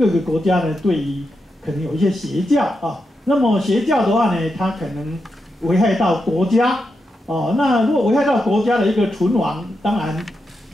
各个国家呢对于可能有一些邪教啊，那么邪教的话呢，它可能危害到国家哦，那如果危害到国家的一个存亡，当然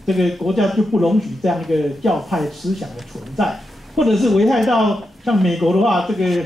这个国家就不容许这样一个教派思想的存在，或者是危害到像美国的话，这个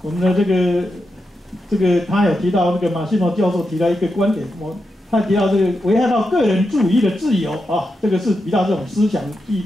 我们的这个这个他有提到那个马西诺教授提到一个观点，我他提到这个危害到个人主义的自由啊，这个是比较这种思想意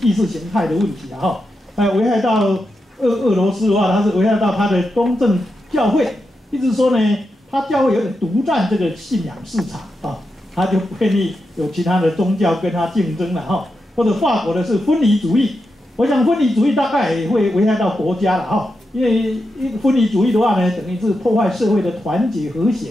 意识形态的问题啊，哎，危害到俄俄罗斯的话，它是危害到他的公正教会，一直说呢，他教会有点独占这个信仰市场啊，他就不愿意有其他的宗教跟他竞争了哈，或者法国的是分离主义，我想分离主义大概也会危害到国家了哈，因为分离主义的话呢，等于是破坏社会的团结和谐，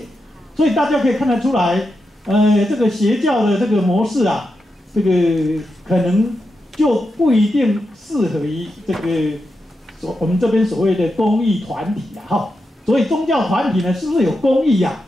所以大家可以看得出来，呃，这个邪教的这个模式啊，这个可能。就不一定适合于这个所我们这边所谓的公益团体了哈。所以宗教团体呢，是不是有公益呀？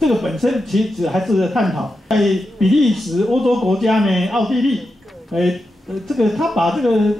这个本身其实还是探讨。在比利时、欧洲国家呢、奥地利，呃呃，这个他把这个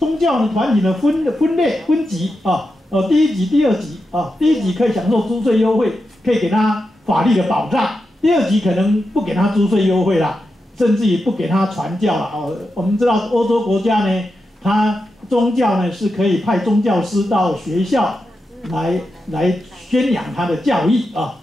宗教的团体呢分分类分级啊，呃，第一级、第二级啊，第一级可以享受租税优惠，可以给他法律的保障；第二级可能不给他租税优惠啦。甚至于不给他传教了哦。我们知道欧洲国家呢，他宗教呢是可以派宗教师到学校来来宣扬他的教义啊，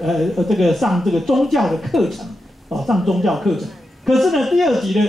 呃，这个上这个宗教的课程哦，上宗教课程。可是呢，第二级的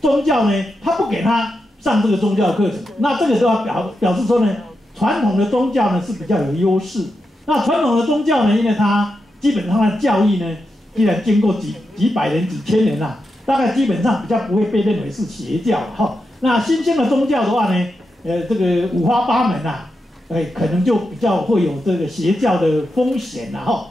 宗教呢，他不给他上这个宗教课程，那这个时候表表示说呢，传统的宗教呢是比较有优势。那传统的宗教呢，因为它基本上的教义呢。既然经过几几百年、几千年了，大概基本上比较不会被认为是邪教哈。那新兴的宗教的话呢，呃，这个五花八门呐，哎，可能就比较会有这个邪教的风险了哈。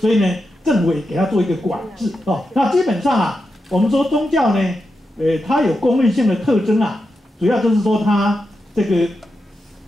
所以呢，政委给他做一个管制哦。那基本上啊，我们说宗教呢，呃，它有公益性的特征啊，主要就是说它这个，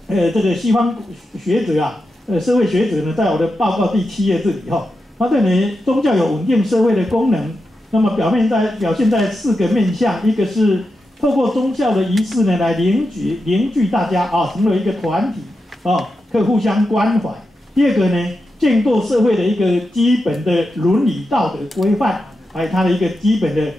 呃，这个西方学者啊，呃，社会学者呢，在我的报告第七页这里哈。他认为宗教有稳定社会的功能，那么表面在表现在四个面向，一个是透过宗教的仪式呢来凝聚凝聚大家啊，成为一个团体啊，可以互相关怀。第二个呢，建构社会的一个基本的伦理道德规范，还有它的一个基本的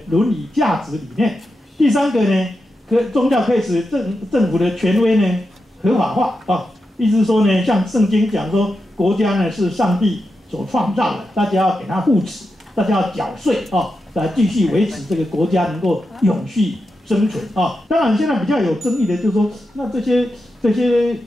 伦理价值理念。第三个呢，可宗教可以使政政府的权威呢合法化啊，意思说呢，像圣经讲说，国家呢是上帝。所创造的，大家要给他护持，大家要缴税啊，来继续维持这个国家能够永续生存啊。当然，现在比较有争议的，就是说，那这些这些，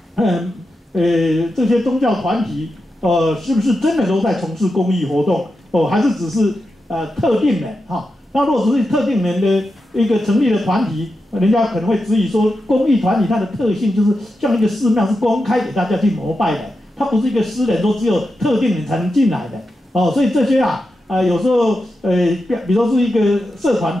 嗯呃，这些宗教团体，呃，是不是真的都在从事公益活动？哦，还是只是呃特定人哈？那如果只是特定人的一个成立的团体，人家可能会质疑说，公益团体它的特性就是像一个寺庙是公开给大家去膜拜的。它不是一个私人，说只有特定人才能进来的哦，所以这些啊，啊有时候呃，比比如说是一个社团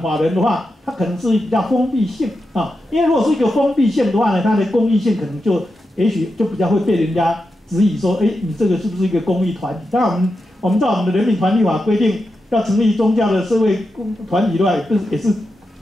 法人的话，它可能是比较封闭性啊，因为如果是一个封闭性的话呢，它的公益性可能就也许就比较会被人家质疑说，哎，你这个是不是一个公益团体？当然我们我们在我们的人民团体法规定，要成立宗教的社会公团体的话，也是也是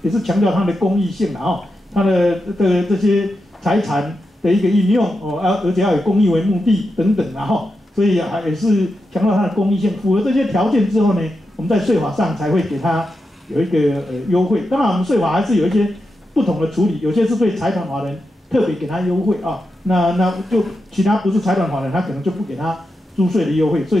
也是强调它的公益性的哦，它的的这些财产。的一个应用哦，而而且要以公益为目的等等，然后所以还也是强调它的公益性，符合这些条件之后呢，我们在税法上才会给它有一个呃优惠。当然，我们税法还是有一些不同的处理，有些是对财团法人特别给他优惠啊，那那就其他不是财团法人，他可能就不给他租税的优惠，所以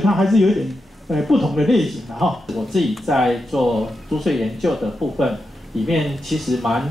他还是有一点呃不同的类型的哈。我自己在做租税研究的部分里面，其实蛮。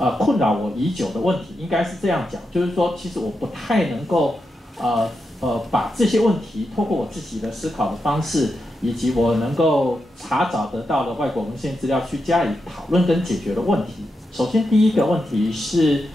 呃，困扰我已久的问题，应该是这样讲，就是说，其实我不太能够，呃呃，把这些问题透过我自己的思考的方式，以及我能够查找得到的外国文献资料去加以讨论跟解决的问题。首先，第一个问题是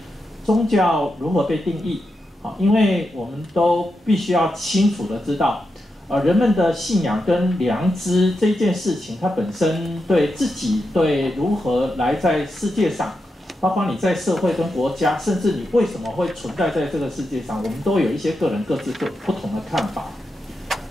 宗教如何被定义？好，因为我们都必须要清楚的知道，呃，人们的信仰跟良知这件事情，它本身对自己对如何来在世界上。包括你在社会跟国家，甚至你为什么会存在在这个世界上，我们都有一些个人各自各不同的看法。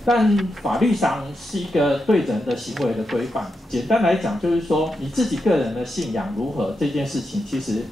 但法律上是一个对人的行为的规范。简单来讲，就是说你自己个人的信仰如何这件事情，其实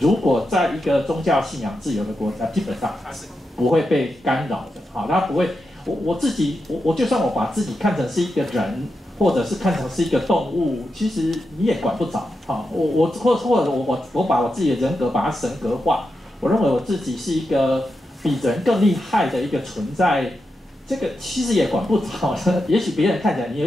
如果在一个宗教信仰自由的国家，基本上它是不会被干扰的，好，它不会。我我自己，我我就算我把自己看成是一个人，或者是看成是一个动物，其实你也管不着，好，我我或者或者我我我把我自己的人格把它神格化，我认为我自己是一个比人更厉害的一个存在，这个其实也管不着，也许别人看起来你有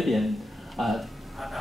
点，呃。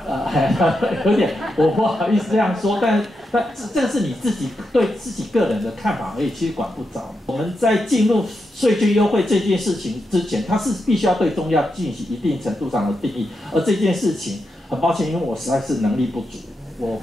呃，有点，我不好意思这样说，但但这这是你自己对自己个人的看法而已，其实管不着。我们在进入税捐优惠这件事情之前，它是必须要对中药进行一定程度上的定义，而这件事情，很抱歉，因为我实在是能力不足，我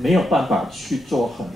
没有办法去做很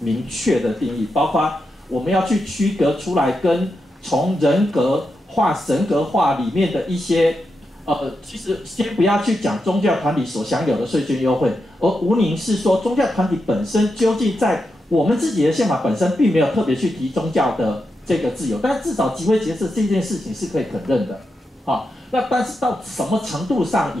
明确的定义，包括我们要去区隔出来，跟从人格化、神格化里面的一些。呃，其实先不要去讲宗教团体所享有的税捐优惠，而吴宁是说宗教团体本身究竟在我们自己的宪法本身并没有特别去提宗教的这个自由，但至少集会结社这件事情是可以肯认的，好，那但是到什么程度上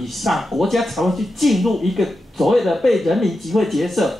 以上，国家才会去进入一个所谓的被人民集会结社，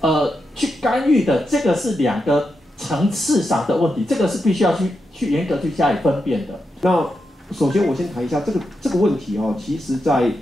呃，去干预的，这个是两个层次上的问题，这个是必须要去去严格去加以分辨的。那。首先，我先谈一下这个这个问题哦。其实，在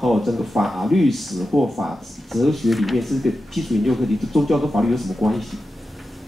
哦整个法律史或法哲学里面，是一个基础研究课题。这宗教跟法律有什么关系？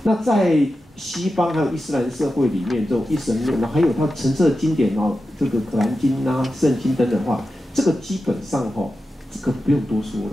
那在西方还有伊斯兰社会里面，这种一神论，那还有它橙色经典哦，这个《可兰经》啊、圣经等等话，这个基本上哈，这个不用多说了。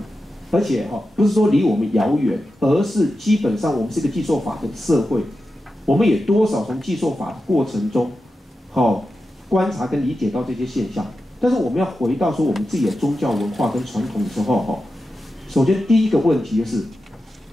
而且哈，不是说离我们遥远，而是基本上我们是一个计算法的社会，我们也多少从计算法的过程中，好。观察跟理解到这些现象，但是我们要回到说我们自己的宗教文化跟传统的时候，哈，首先第一个问题就是，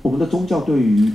我们的宗教对于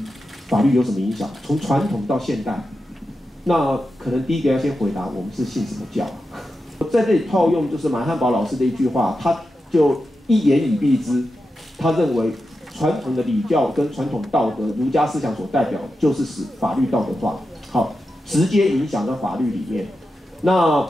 法律有什么影响？从传统到现代，那可能第一个要先回答我们是信什么教。在这里套用就是马汉堡老师的一句话，他就一言以蔽之，他认为传统的礼教跟传统道德儒家思想所代表，就是使法律道德化，好，直接影响到法律里面。那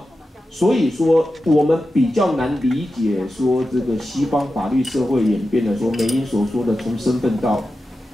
所以说，我们比较难理解说这个西方法律社会演变的说梅因所说的从身份到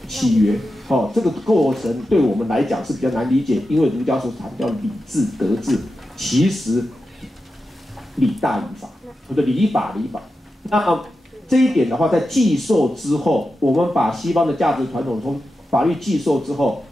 契约，好，这个过程对我们来讲是比较难理解，因为儒家所强调礼智德治，其实礼大于法，或者礼法礼法。那这一点的话，在寄受之后，我们把西方的价值传统从法律寄受之后。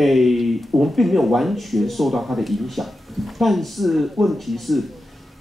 诶，我们并没有完全受到它的影响，但是问题是，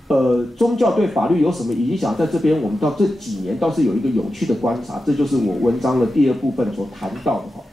呃，宗教对法律有什么影响？在这边，我们到这几年倒是有一个有趣的观察，这就是我文章的第二部分所谈到的哈。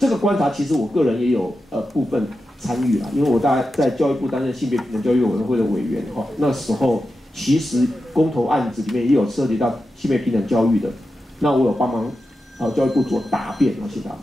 这个观察其实我个人也有呃部分参与了，因为我大概在教育部担任性别平等教育委员会的委员哈，那时候其实公投案子里面也有涉及到性别平等教育的，那我有帮忙啊教育部做答辩，谢谢大家。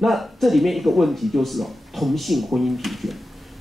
那这里面一个问题就是哦，同性婚姻平权，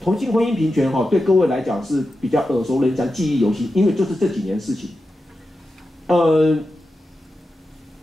同性婚姻平权哈，对各位来讲是比较耳熟能详、记忆犹新，因为就是这几年事情。呃，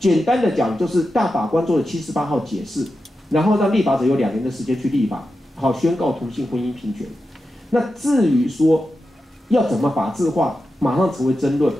简单的讲，就是大法官做了七十八号解释，然后让立法者有两年的时间去立法，好宣告同性婚姻平权。那至于说要怎么法制化，马上成为争论，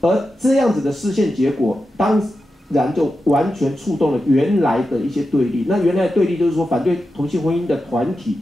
而这样子的视线结果，当。然就完全触动了原来的一些对立。那原来的对立就是说，反对同性婚姻的团体，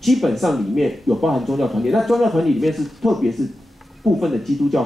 基本上里面有包含宗教团体。那宗教团体里面是，特别是部分的基督教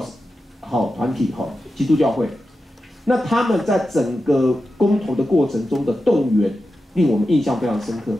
好团体哈，基督教会。那他们在整个公投的过程中的动员，令我们印象非常深刻。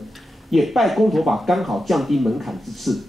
也拜公投法刚好降低门槛之次。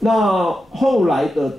那后来的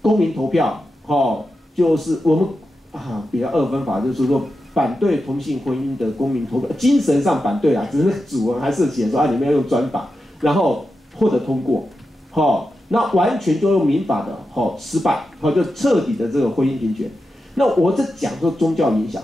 公民投票，哈，就是我们。啊，比较二分法就是说反对同性婚姻的公民投票，精神上反对啊，只是主文还是写说啊，你们要用专法，然后获得通过，好，那完全就用民法的，好失败，好就彻底的这个婚姻平权。那我这讲说宗教影响，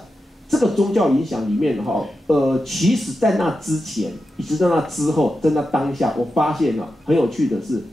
这个宗教影响里面哈，呃，其实在那之前，一直在那之后，在那当下，我发现了很有趣的是，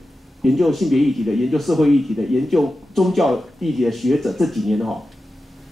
研究性别议题的、研究社会议题的、研究宗教议题的学者这几年哈。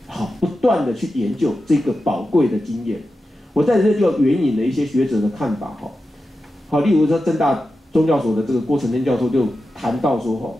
好，不断的去研究这个宝贵的经验，我在这就援引了一些学者的看法哈。好，例如说正大宗教所的这个郭成天教授就谈到说哈，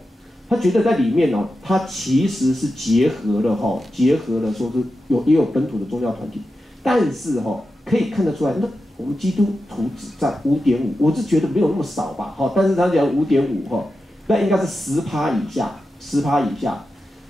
他觉得在里面呢，他其实是结合了哈，结合了说是有也有本土的宗教团体，但是哈可以看得出来，那我们基督徒只占五点五，我是觉得没有那么少吧，哈，但是他讲五点五哈，那应该是十趴以下，十趴以下。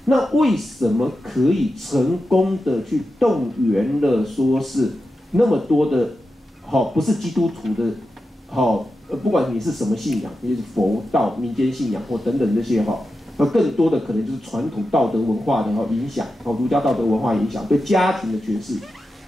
那为什么可以成功的去动员了？说是那么多的，好，不是基督徒的，好，呃，不管你是什么信仰，你是佛道、民间信仰或等等这些哈，那更多的可能就是传统道德文化的哈影响，哦，儒家道德文化影响对家庭的诠释，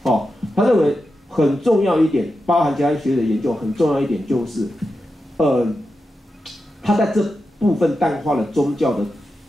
好，他认为很重要一点，包含家庭学的研究，很重要一点就是，呃，他在这部分淡化了宗教的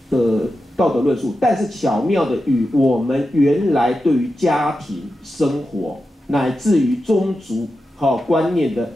的。道德论述，但是巧妙的与我们原来对于家庭生活乃至于宗族好观念的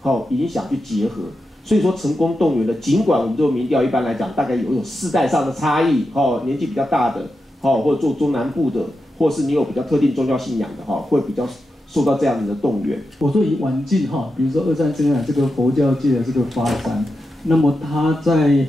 好影响去结合，所以说成功动员的，尽管我们做民调一般来讲大概有有世代上的差异，哈年纪比较大的，好或者做中南部的，或是你有比较特定宗教信仰的哈，会比较受到这样子的动员。我说以晚近哈，比如说二战之后这个佛教界的这个发展，那么他在。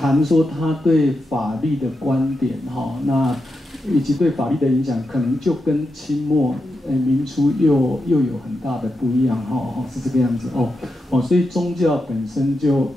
谈说他对法律的观点，哈，那以及对法律的影响，可能就跟清末、呃明初又又有很大的不一样，哈，是这个样子，哦，哦，所以宗教本身就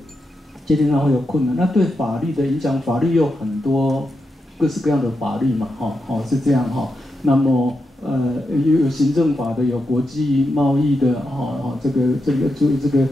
界定上会有困难。那对法律的影响，法律有很多各式各样的法律嘛，哈，好是这样，哈。那么，呃，有有行政法的，有国际贸易的，哈，哈，这个这个就这个，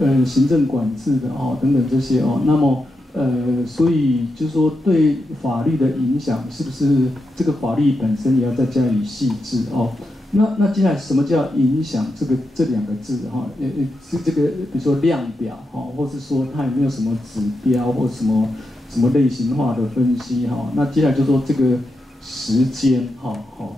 呃，行政管制的，哦，等等这些，哦，那么。呃，所以就是说，对法律的影响，是不是这个法律本身也要再加以细致哦？那那接下来什么叫影响？这个这两个字哈，呃呃，是这个比如说量表哈，或是说它有没有什么指标或什么什么类型化的分析哈？那接下来就说这个时间哈，好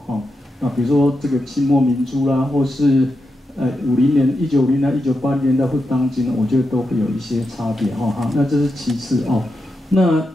好，那比如说这个清末明珠啦，或是。呃，五零年、一九五零年、一九八零年代或当今，我觉得都会有一些差别哈。好，那这是其次哦。那，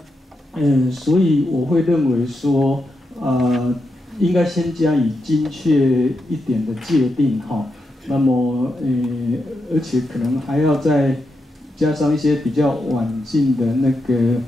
嗯，所以我会认为说，呃，应该先加以精确一点的界定哈。那么，呃，而且可能还要再加上一些比较晚近的那个，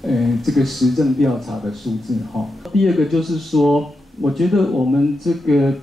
呃，这个实证调查的数字哈。第二个就是说，我觉得我们这个，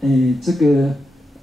呃，这个。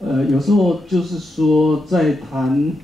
呃，有时候就是说，在谈，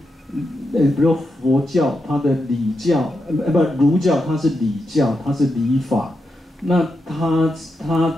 呃，比如佛教，它的礼教，呃，不，儒教它是礼教，它是礼法，那它它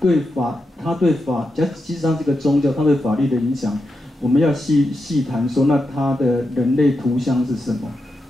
对法，它对法，其实际上这个宗教，它对法律的影响，我们要细细谈说，那它的人类图像是什么？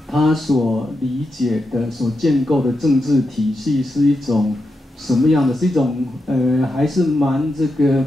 它所理解的、所建构的政治体系是一种什么样的？是一种呃，还是蛮这个？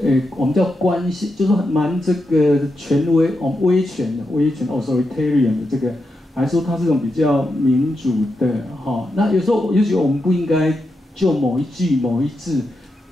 诶，我们叫关系，就是蛮这个权威哦，威权的威权哦，authoritarian 的这个，还说它是一种比较民主的哈。那有时候，也许我们不应该就某一句某一字，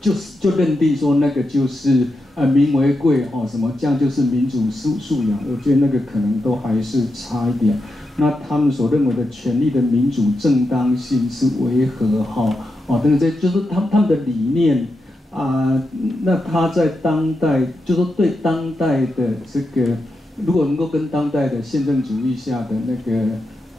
就是就认定说那个就是呃民为贵哦，什么这样就是民主素素养。我觉得那个可能都还是差一点。那他们所认为的权利的民主正当性是为何哈？哦，等等，这就是他他们的理念。啊，那他在当代，就说对当代的这个，如果能够跟当代的宪政主义下的那个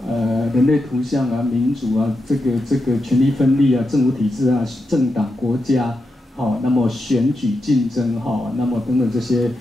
呃人类图像啊、民主啊、这个这个权力分立啊、政府体制啊、政党国家，好，那么选举竞争哈，那么等等这些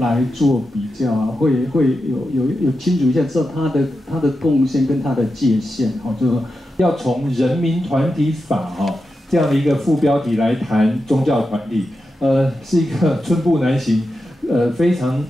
来做比较啊，会会有有有清楚一下，知道他的他的贡献跟他的界限，好，就是说要从人民团体法哈。这样的一个副标题来谈宗教团体，呃，是一个寸步难行，呃，非常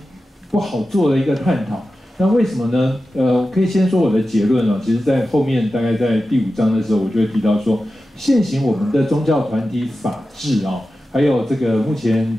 不好做的一个探讨。那为什么呢？呃，可以先说我的结论哦。其实，在后面大概在第五章的时候，我就会提到说，现行我们的宗教团体法制啊，还有这个目前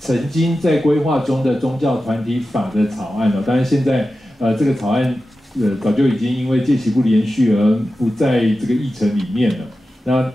曾经在规划中的宗教团体法的草案哦，当然现在呃这个草案呃早就已经因为届期不连续而不在这个议程里面了。那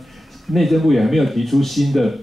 内政部也还没有提出新的，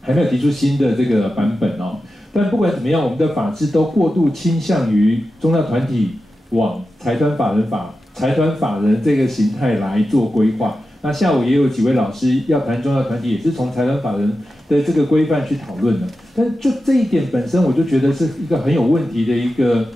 还没有提出新的这个版本哦。但不管怎么样，我们的法制都过度倾向于宗教团体往财团法人法、财团法人这个形态来做规划。那下午也有几位老师要谈宗教团体，也是从财团法人的这个规范去讨论的。但就这一点本身，我就觉得是一个很有问题的一个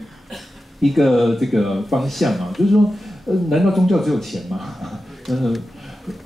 一个这个方向啊。就是说，呃，难道宗教只有钱吗？真的？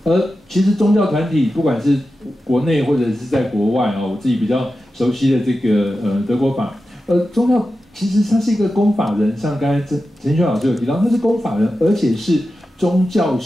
而其实宗教团体，不管是国内或者是在国外啊，我自己比较熟悉的这个呃德国法，呃，宗教其实它是一个公法人，像刚才陈陈轩老师有提到，它是公法人，而且是宗教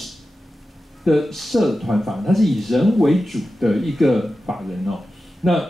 的社团法人，它是以人为主的一个法人哦。那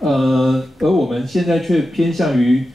呃，而我们现在却偏向于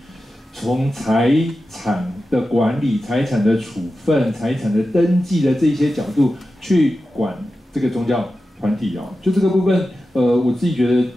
从财产的管理、财产的处分、财产的登记的这些角度去管这个宗教团体哦。就这个部分，呃，我自己觉得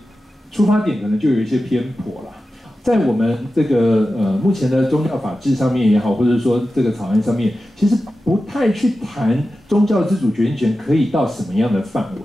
出发点可能就有一些偏颇了。在我们这个呃目前的宗教法制上面也好，或者说这个草案上面，其实不太去谈宗教自主决定权可以到什么样的范围，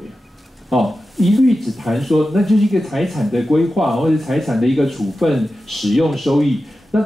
哦，一律只谈说那就是一个财产的规划或者财产的一个处分、使用、收益，那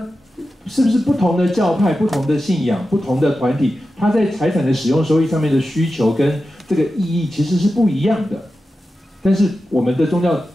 是不是不同的教派、不同的信仰、不同的团体，它在财产的使用、收益上面的需求跟这个意义其实是不一样的，但是我们的宗教。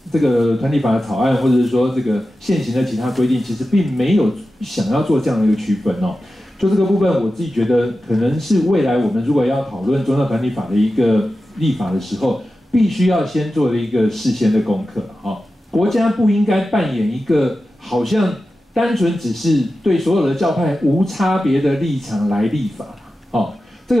这个团体法的草案，或者是说这个现行的其他规定，其实并没有想要做这样的一个区分哦。就这个部分，我自己觉得可能是未来我们如果要讨论宗教团体法的一个立法的时候，必须要先做的一个事先的功课哈。国家不应该扮演一个好像单纯只是对所有的教派无差别的立场来立法哦。这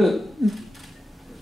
个。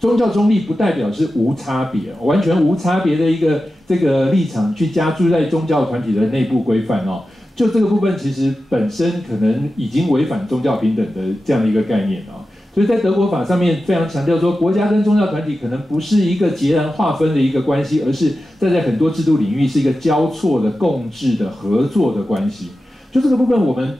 宗教中立不代表是无差别，完全无差别的一个这个立场去加注在宗教团体的内部规范哦。就这个部分，其实本身可能已经违反宗教平等的这样的一个概念哦。所以在德国法上面非常强调说，国家跟宗教团体可能不是一个截然划分的一个关系，而是在在很多制度领域是一个交错的共治的合作的关系。就这个部分，我们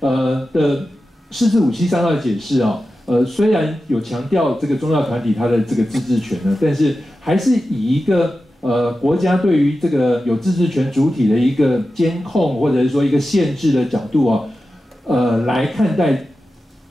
呃的四至五七三二解释啊。呃，虽然有强调这个宗教团体它的这个自治权呢，但是还是以一个呃国家对于这个有自治权主体的一个监控或者是说一个限制的角度啊，呃来看待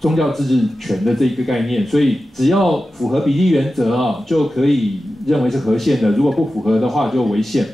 宗教自治权的这一个概念，所以只要符合比例原则啊，就可以认为是合宪的；如果不符合的话，就违宪。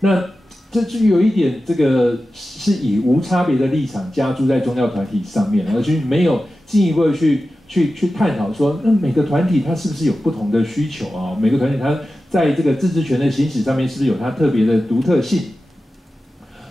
那这就有一点这个是以无差别的立场加注在宗教团体上面，而且没有进一步去。去去探讨说，那每个团体它是不是有不同的需求啊？每个团体它在这个自治权的行使上面，是不是有它特别的独特性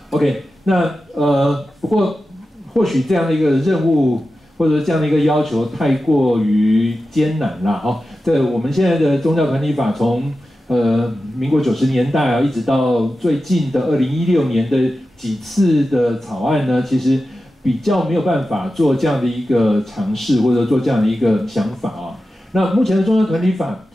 ？OK，那呃，不过或许这样的一个任务或者这样的一个要求太过于艰难了哦。在我们现在的宗教团体法从呃民国九十年代啊，一直到最近的二零一六年的几次的草案呢，其实。比较没有办法做这样的一个尝试，或者做这样的一个想法啊。那目前的中央团体法，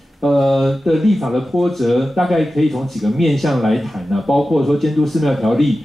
呃的立法的波折，大概可以从几个面向来谈呢，包括说监督寺庙条例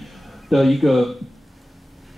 的一个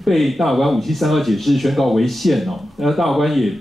被大法官五七三二解释宣告违宪哦。那大法官也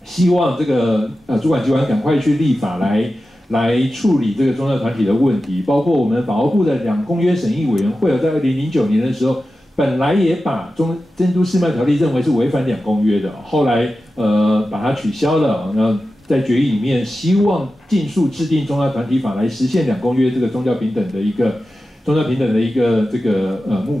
希望这个呃主管机关赶快去立法来来处理这个宗教团体的问题，包括我们法务部的两公约审议委员会，在二零零九年的时候。本来也把中监督寺庙条例认为是违反两公约的，后来呃把它取消了。那在决议里面，希望尽速制定宗教团体法来实现两公约这个宗教平等的一个宗教平等的一个这个呃目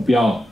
标。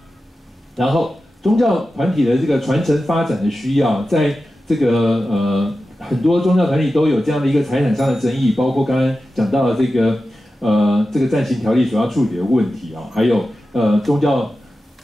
然后宗教团体的这个传承发展的需要，在这个呃很多宗教团体都有这样的一个财产上的争议，包括刚刚讲到的这个呃这个暂行条例所要处理的问题啊，还有呃宗教。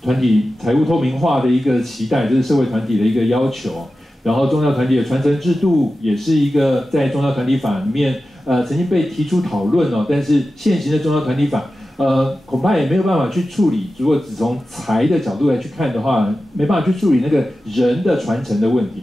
团体财务透明化的一个期待，这是社会团体的一个要求。然后，宗教团体的传承制度也是一个在宗教团体法里面，呃，曾经被提出讨论哦。但是现行的宗教团体法，呃，恐怕也没有办法去处理。如果只从财的角度来去看的话，没办法去处理那个人的传承的问题。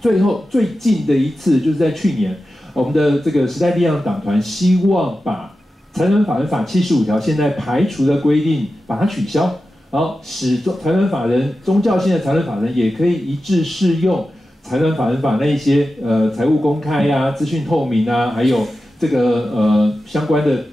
最后，最近的一次就是在去年，我们的这个时代力量党团希望把财团法人法七十五条现在排除的规定把它取消。然后，使宗财团法人宗教性的财团法人也可以一致适用财团法人法那一些呃财务公开呀、资讯透明啊，还有这个呃相关的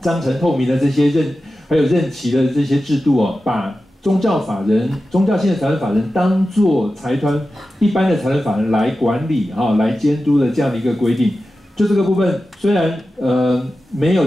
章程透明的这些任还有任期的这些制度哦，把宗教法人宗教性的财团法人当做财团一般的财团法人来管理哈，来监督的这样的一个规定。就这个部分虽然呃没有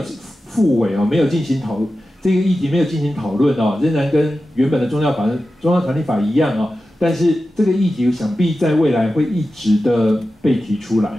复委哦，没有进行讨。这个议题没有进行讨论哦，仍然跟原本的宗教法人、宗教团体法一样哦。但是这个议题想必在未来会一直的被提出来。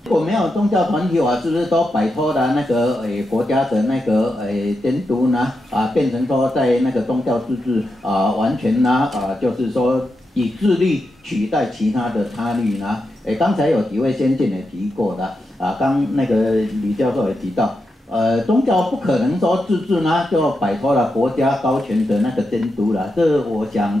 如果没有宗教团体法，是不是都摆脱了那个诶国家的那个诶监督呢？啊，变成说在那个宗教自治啊，完全呢啊，就是说以自律取代其他的他律呢？诶，刚才有几位先进也提过的啊，刚那个李教授也提到，呃，宗教不可能说自治呢就摆脱了国家高权的那个监督了，这我想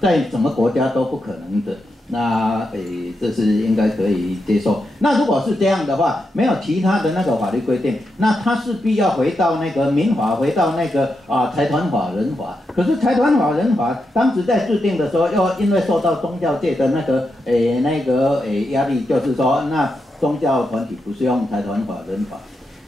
在什么国家都不可能的。那诶，这是应该可以接受。那如果是这样的话，没有其他的那个法律规定，那他势必要回到那个民法，回到那个啊财团法人法。可是财团法人法当时在制定的时候，又因为受到宗教界的那个诶那个诶压力，就是说那宗教团体不是用财团法人法。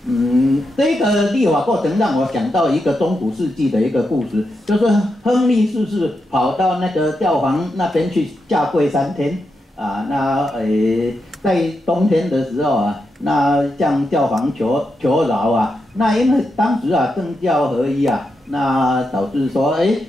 嗯，这个立法过程让我想到一个中古世纪的一个故事，就是亨利四世跑到那个教皇那边去下跪三天啊，那诶在冬天的时候啊，那向教皇求求饶啊，那因为当时啊政教合一啊，那导致说诶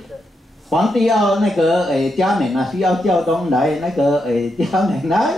皇帝要那个诶加冕啊，需要教宗来那个诶加冕来，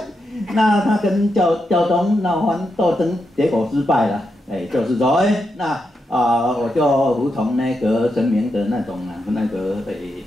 那他跟教教宗闹翻斗争，结果失败了。哎，就是说，哎，那啊，我就服从那个神明的那种啊，那个诶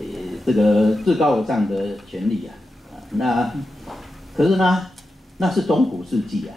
诶，这个至高无上的权利啊，那可是呢，那是中古世纪啊，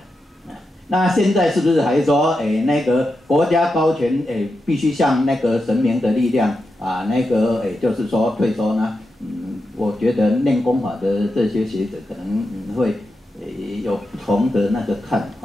那现在是不是还说，哎，那个国家高权，哎，必须向那个神明的力量啊，那个，哎，就是说退缩呢？嗯，我觉得练功法的这些学者可能会诶有不同的那个看法。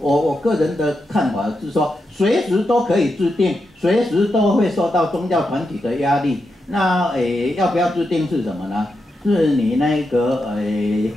我我个人的看法是说，随时都可以制定，随时都会受到宗教团体的压力。那诶，要不要制定是什么呢？是你那个诶。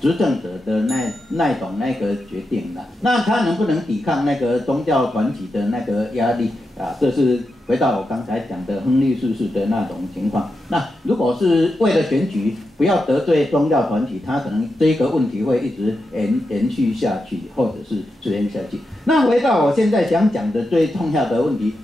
执政者的那那种那个决定的，那他能不能抵抗那个宗教团体的那个压力啊？这是回到我刚才讲的亨利四世的那种情况。那如果是为了选举，不要得罪宗教团体，他可能这个问题会一直延延续下去，或者是支撑下去。那回到我现在想讲的最重要的问题，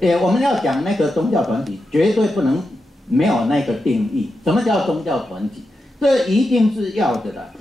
诶，我们要讲那个宗教团体，绝对不能没有那个定义。什么叫宗教团体？这一定是要的的。